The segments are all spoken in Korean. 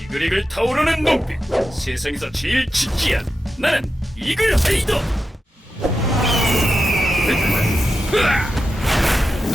이글이글 타오르는 눈빛 세상에서 제일 진지한 나는 이글 하이더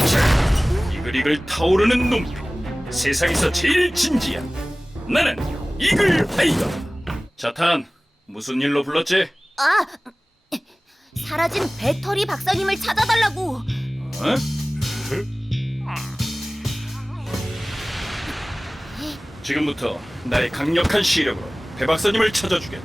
자, 이글이글 타오르는 눈빛 세상에서 제일 진지한 나는 이글 하이더 자탄 무슨 일로 불렀지? 아, 사라진 배터리 박사님을 찾아달라고. 어? 지금부터 나의 강력한 시력으로 배 박사님을 찾아주겠다.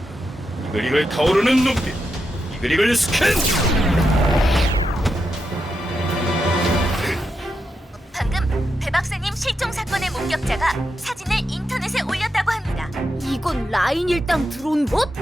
이글이글 타오르는 눈빛, 이글이글 스캔. 방금 배 박사님 실종 사건의 목격자가 사진을 인터넷에 올렸다고 합니다. 이건 라인 일당 드론 봇?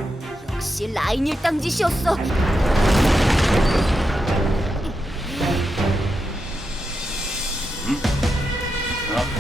역시 라인 일당 짓이었어.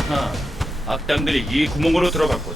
아하, 악당들이 이 구멍으로 들어갔군.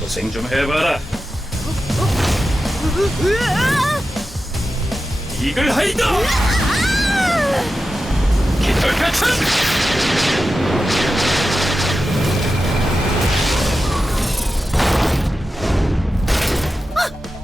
고생 좀 해봐라. 이글 하이더. 깃털 가천.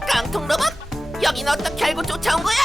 깡통 로봇? 여긴 어떻게 알고 쫓아온 거야?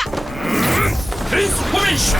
트랜스포메이션.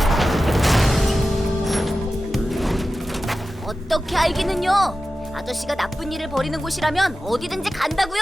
어떻게 알기는요? 아저씨가 나쁜 일을 벌이는 곳이라면 어디든지 간다고요.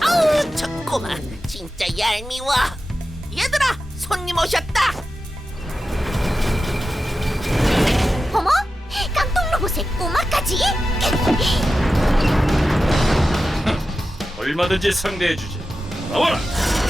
아우 저 꼬마 진짜 얄미워 얘들아 손님 오셨다 어머, 깡통 로봇의 꼬마까지? 얼마든지 상대해주지. 나와라.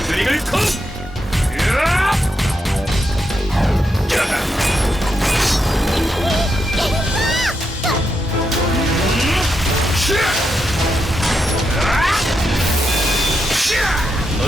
드리글 컴. 으아!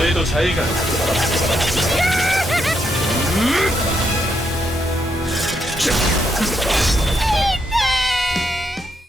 너희도 잘 가. 음? 자.